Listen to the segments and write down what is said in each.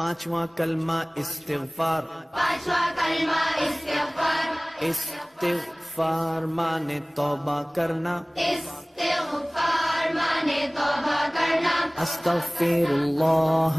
پانچواں کلمہ استغفار۔ پانچواں کلمہ استغفار۔ استغفار مانے توبہ کرنا۔ استغفار مانے توبہ کرنا۔ استغفر اللہ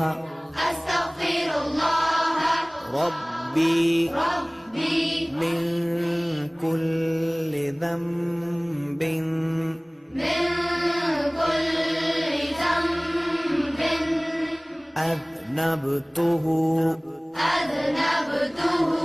استغفر اللہ ربی ربی۔ من کل ذنب۔ أذنبته. أذنبته.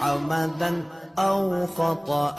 عمدا أو خطأ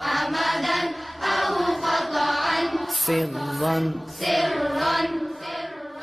عمدا أو خطأ سرا. سرا.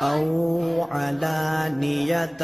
أو علانية.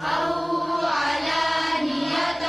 أو علانية.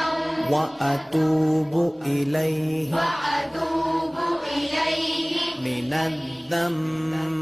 وأتوب إليه. وأتوب إليه. من الذنب.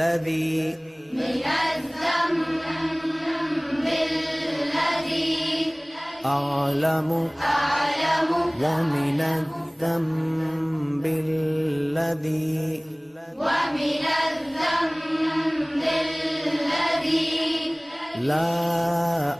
الذي من الذنب الذي أعلم أعلم ومن الذنب الذي ومن الذنب الذي لا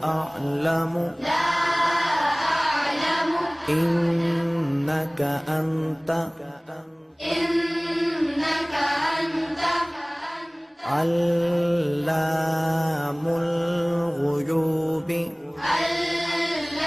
أعلم لا أعلم إنك أنت علام الغيوب. علام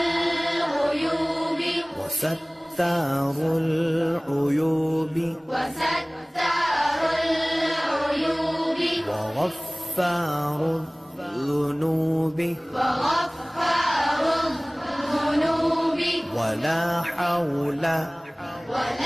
الغيوب. وستار العيوب. وستار العيوب. وغفار الذنوب. وغفار الذنوب. ولا حول. ولا حول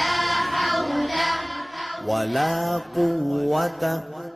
ولا قوة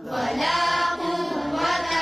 ولا قوة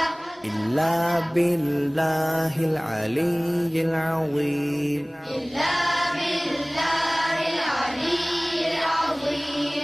إلا بالله العلي العظيم. إلا